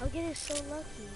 I'm getting so lucky.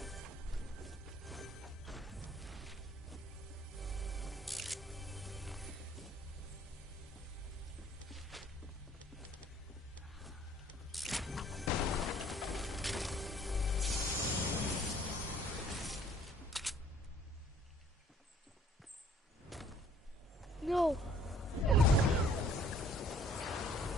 No.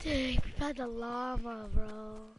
Dang, we found the llama, bro.